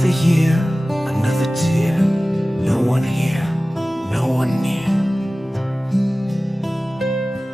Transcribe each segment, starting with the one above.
Another year, another tear. No one here, no one near.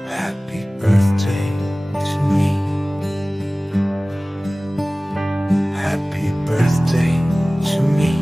Happy birthday to me. Happy birthday to me.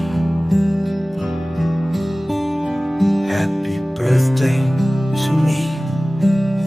Happy birthday to me.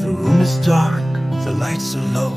The room is dark, the lights are low.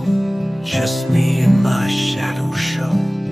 Just me and my shadow show.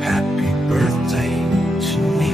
Happy birthday to me.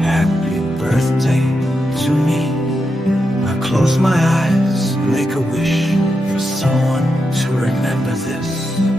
Happy birthday to me. I close my eyes, make a wish for someone to remember this.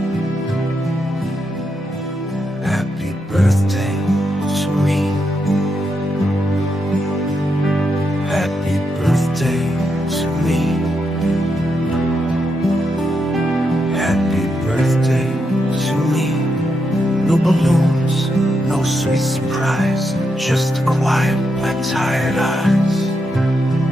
Balloons, no sweet surprise, just quiet, my tired eyes.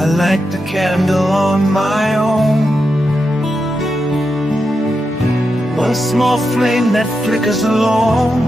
I light the candle on my own. One small flame that flickers alone.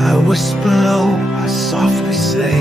I whisper low, I softly say,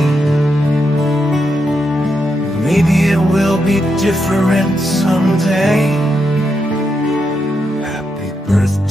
Maybe it will be different someday.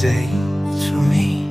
Happy birthday to me.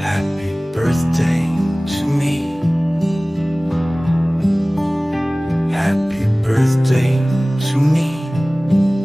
Happy birthday to me. Happy birthday to me.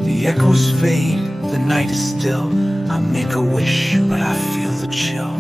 The echoes fade, the night is still. I make a wish, but I feel the chill.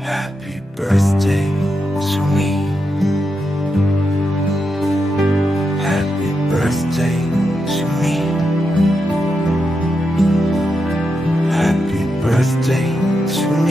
Happy birthday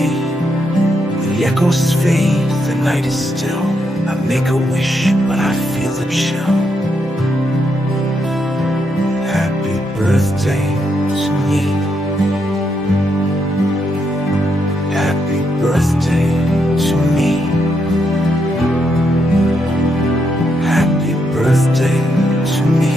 The echoes fade, the night is still. I make a wish, but I feel a chill. Happy birthday to me. Happy birthday to me. Happy birthday to me.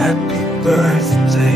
Happy birthday.